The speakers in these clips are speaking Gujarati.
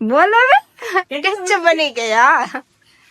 બોલો હવે બની ગયા.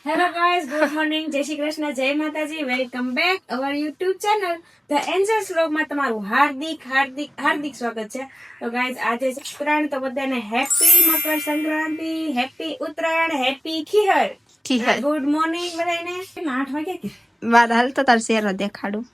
હેલો ગાઈસ ગુડ મોર્નિંગ જય શ્રી કૃષ્ણ જય માતાજી. Welcome back our YouTube channel the Angels વ્લોગમાં તમારું હાર્દિક હાર્દિક હાર્દિક સ્વાગત છે. તો ગાઈસ આજે ઉત્તરાયણ તો બધાને happy Makar Sankranti happy Uttarayan happy Khihar. Khihar. Good morning બધાને કેટલા આઠ વાગ્યા કે? વાર હાલ તો તાર શેરો દેખાડું.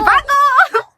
ભાગો!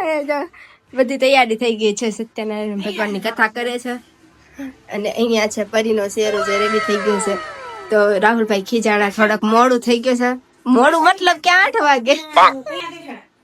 એ જો, બધી તૈયારી થઈ ગઈ છે સત્યનારાયણ ભગવાનની કથા કરે છે. અને અહીંયા છે પરીનો શેરો જે રેડી થઈ ગયો છે. તો રાહુલભાઈ ખીજાણા થોડાક મોડું થઈ ગયું છે. મોડું મતલબ કે આઠ વાગે.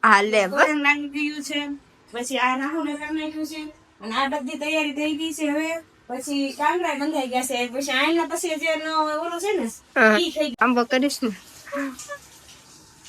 હા લે પછી આ રાહુલ નાખ્યું છે. અને આ બધી તૈયારી થઈ ગઈ છે હવે. પછી કાંગરા બંધાઈ ગયા છે. પછી આયના પછી જે ઓલું છે ને ઈ થઈ આંબો કરીશ ને.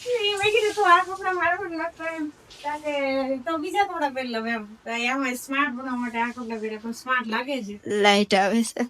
એ મેં તો આ કપડા મારા કર એમ. કારણ કે તો બીજા કપડા પહેરી લઉં એમ તો આમાં સ્માર્ટ બનાવવા માટે આ કપડા પહેરે પણ સ્માર્ટ લાગે છે. લાઈટ આવે છે.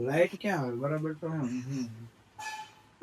લાઈટ ક્યાં આવે? બરાબર તો એમ હમ.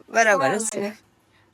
બરાબર છે.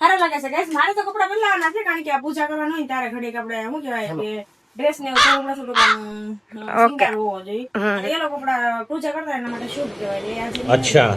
સારા લાગે છે guys. મારે તો કપડા બદલાવાના છે કારણ કે આ પૂજા કરવાનું હોય ને ત્યારે ઘડી કપડા શું કહેવાય કે ડ્રેસ ને એવું થોડું થોડું આમ, અ, શૃંગાર હોવો જોઈએ. હમ. એ લોકો કપડા પૂજા કરતા એના માટે શુભ કહેવાય એ આજે અચ્છા.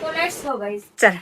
તો લેટ્સ ગો ગાઈસ ચાલ.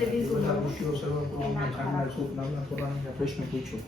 ઋષિઓ સર્વપૂર્વમાં જાણનાર સુખ નામના પુરાણના પ્રશ્ન પૂછ્યો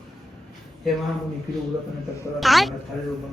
હે? મહામુનિ પીરું વ્રત અને તપ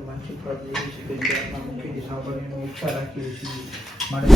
માનસિક ફળ દેવી છે કે જીવનમાં મુખીથી સાંભળીને ઈચ્છા રાખીએ છીએ. મારે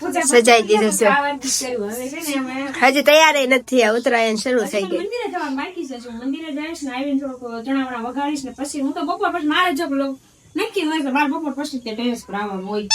પૂજા દીધું છે. આવાજ હવે ને હજી તૈયાર નથી ઉત્તરાયણ શરૂ થઈ ગયું ગઈ. મંદિરે જવા બાકી છે મંદિરે જઈશ ને આવીને થોડુંક જણાવણા વગાડીશ ને પછી હું તો બપોર પછી મારે જ નક્કી હોય કે મારે બપોર પછી તે ટેરેસ પર આવવાનું હોય.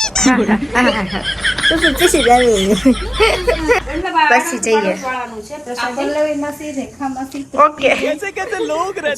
તો પછી પછી જઈએ. વાળાનું છે. પ્રસાદી. ઓકે.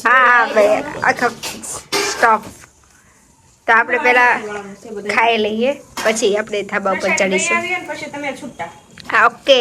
હા હા ભાઈ. આખા સ્ટોપ. તો આપણે પેલા. ખાઈ લઈએ. પછી આપણે ધાબા ઉપર ચડીશું. પછી તમે છૂટા હા ઓકે.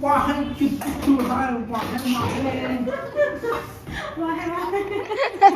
વાહન ચુપ વાહન વાહન આપણે બે હાલો. સારી આવે. બીજે બીજે જો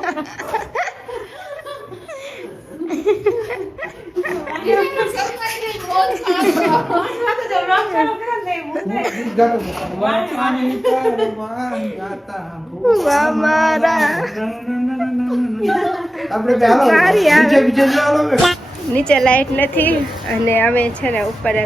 હાલો બે. નીચે લાઈટ નથી અને અમે છે ને ઉપર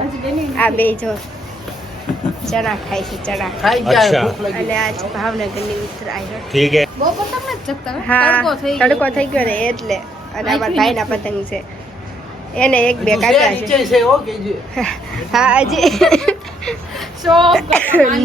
આ બે જો ચણા ખાય છે ચણા. અને આજ ભાવનગરની મિત્ર આવ્યો હા. તડકો થઈ ગયો ને એટલે. અને અમારા ભાઈના પતંગ છે. એને એક બે કાપ્યા છે. હા હજી.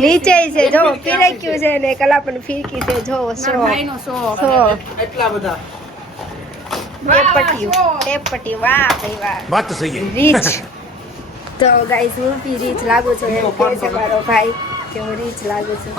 નીચે છે જો ફિરક્યું છે? ને કલા પણ ફિરકી છે જો સો સો એટલા બધા. તો ગાઈસ હું બી રીચ લાગુ છું કે મારો ભાઈ કે હું રીચ લાગુ છું.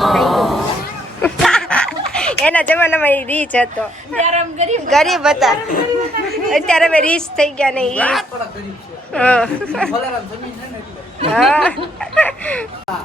એના જમાનામાં એ રીચ હતો. ગરીબ હતા. અત્યારે અમે રીચ થઈ ગયા ને ઈ. હા. હા.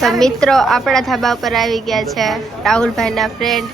તો મિત્રો આપણા ધાબા ઉપર આવી ગયા છે રાહુલભાઈ ના ફ્રેન્ડ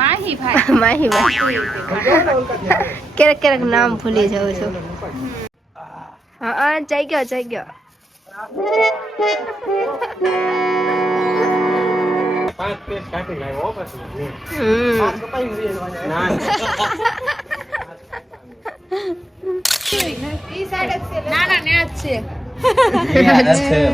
માહી ભાઈ ક્યારેક ક્યારેક નામ ભૂલી જાઉં છું. હા હા જઈ ગયો જઈ ગયો.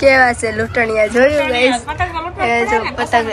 કેવા છે લૂંટણિયા? જોયું ગાઈસ? જો પતંગ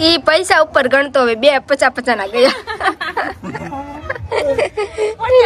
ઈ પૈસા ઉપર ગણતો હવે બે પચાસ પચાસ ના ગયા.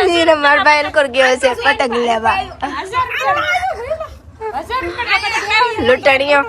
નીરવ મારા એનકોર ગયો છે પતંગ લેવા લૂંટણીઓ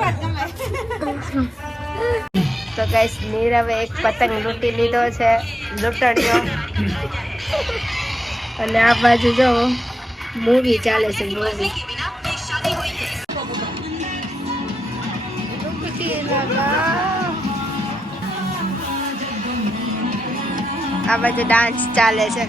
તો ગાઈસ નીરવે એક પતંગ લૂંટી લીધો છે લૂંટણીઓ અને આ બાજુ જો મૂવી ચાલે છે મૂવી આ બાજુ ડાન્સ ચાલે છે.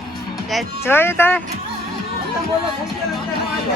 જોયું તમે?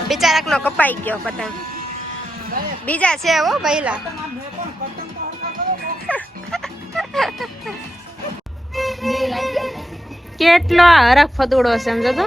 બિચારાક નો કપાઈ ગયો પતંગ. બીજા છે હો પહેલા કેટલો હરખ ફતુડો છે સમજો તો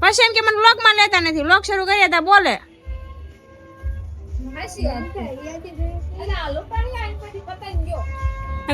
પછી એમ કે મને વ્લોગમાં લેતા નથી. વ્લોગ શરૂ કર્યા હતા બોલે.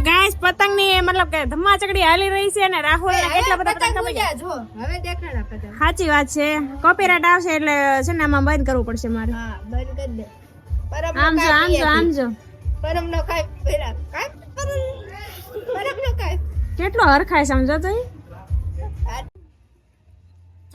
ગાઈસ પતંગની મતલબ કે ધમાચકડી ચકડી હાલી રહી છે અને રાહુલ ને કેટલા બધા પતંગ કાપી ગયા જો. હવે દેખાડા પતંગ. સાચી વાત છે. કોપીરાઇટ આવશે એટલે છે ને આમાં બંધ કરવું પડશે મારે. હા બંધ કરી દે. પરમ આમ જો આમ જો આમ જો. પરમ નો કાઈ પેલા કાઈ પરમ પરમ નો કાઈ કેટલો હરખાય સમજો તો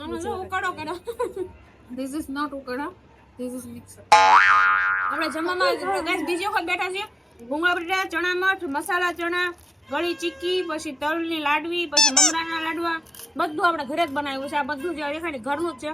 આનો જો ઉકળો કરો ધીસ ઇઝ નોટ ઉકળો. ધીસ ઇઝ મિક્સર આપણે જમવામાં ગાઈસ બીજી વખત બેઠા છીએ. ભૂંગળા બટેટા ચણા મઠ મસાલા ચણા ગળી ચીક્કી પછી તલની લાડવી પછી મમરાના લાડવા. બધું આપણે ઘરે જ બનાવ્યું છે. આ બધું જે દેખાય ઘરનું જ છે.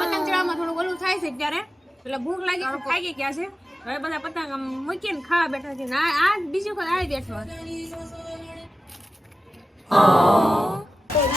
પતંગ ચડાવવામાં થોડું ઓલું થાય છે ત્યારે એટલે ભૂખ લાગી તો ખાઈ ગઈ ગયા છે? હવે બધા પતંગ મૂકીને ખાવા બેઠા છે. ને આ આ બીજી વખત આવી બેઠો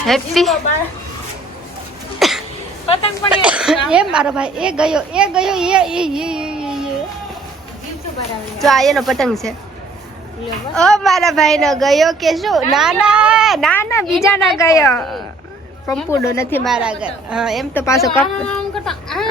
હેપી પતંગ પણ એ મારો ભાઈ એ ગયો એ ગયો એ એ એ. જો આ એનો પતંગ છે. ઓ મારા ભાઈ નો ગયો કે શું? ના ના ના ના બીજા ના ગયો. પંપુડો નથી મારા ઘર. હા એમ તો પાછો કપ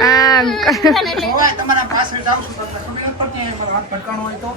આમ તમારા પાસે જાઉં છું તો ખબર નથી પડતી મારો હાથ ભટકાણો હોય તો.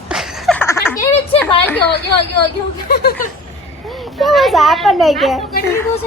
કેવી છે ભાઈ? ગયો ગયો ગયો ગયો કેવું છે? આપણને કે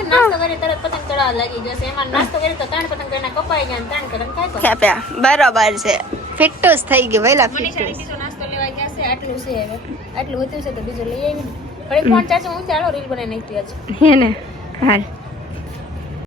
નાસ્તો કરી તરત પતંગ ચડાવવા લાગી જશે એમાં નાસ્તો કરી તો ત્રણ પતંગ કરીને કપાઈ ગયા ને ત્રણ તો ખેપ્યા બરોબર છે. ફિટ્ટુસ થઈ ગયો વેલા ફિટ બીજો નાસ્તો લેવા ગયા છે આટલું છે હવે. આટલું વધ્યું છે તો બીજું લઈ આવી ઘડી ફોન ચાર્જ હું ચાલો રીલ બનાવી નાખતી આજે હે ને? હાલ.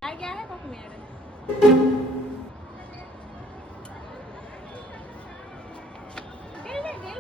આ ગયા મેરે ગેલ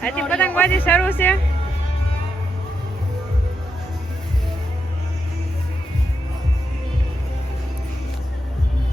હજી પતંગબાજી શરૂ છે.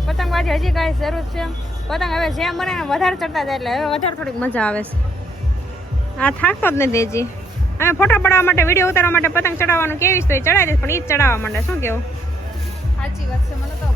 પતંગબાજી હજી કાંઈ શરૂ છે. પતંગ હવે જેમ બને ને વધારે ચડતા જાય એટલે હવે વધારે થોડીક મજા આવે છે. આ થાકતો જ નથી હજી. અમે ફોટા પડાવવા માટે, વીડિયો ઉતારવા માટે પતંગ ચડાવવાનું કેવી તો ચડાવી દઈશ, પણ એ જ ચડાવવા માંડે. શું કેવું? સાચી વાત છે. મને તો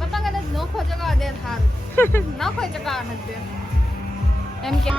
પતંગ જ નોખો ચગાવવા દે સારું નોખો ચગાવવા નથી દે. એમ કે.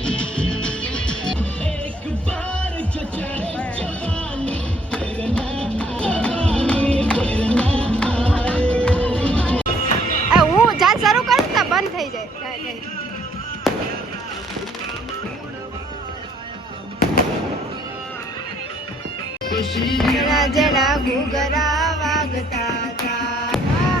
ઘૂઘરા વાગતા હતા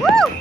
ઉહ!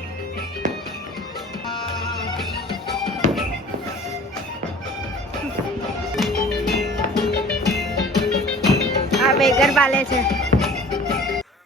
ગરબા લે છે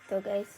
તો ગઈશ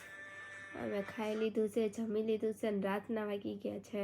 અમે ખાઈ લીધું છે, જમી લીધું છે અને રાતના વાગી ગયા છે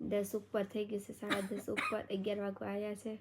દસ ઉપર થઈ ગયું છે, સાડા દસ ઉપર, અગિયાર વાગવા આવ્યા છે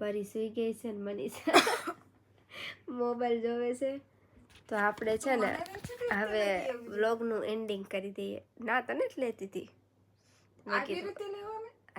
પરી સૂઈ ગઈ છે ને મનીષા મોબાઈલ જોવે છે. તો આપણે છે ને હવે વ્લોગનું એન્ડિંગ કરી દઈએ. ના તને જ લેતી હતી.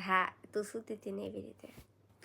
હા તું સૂતી હતી ને એવી રીતે.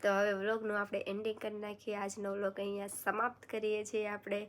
તો હવે વ્લોગનું આપણે એન્ડિંગ કરી નાખીએ. આજનો વ્લોગ અહીંયા સમાપ્ત કરીએ છીએ આપણે.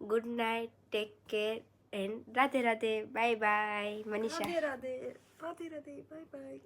Good night take care and Radhe Radhe. Bye bye Manisha. Radhe Radhe Radhe Radhe. Bye bye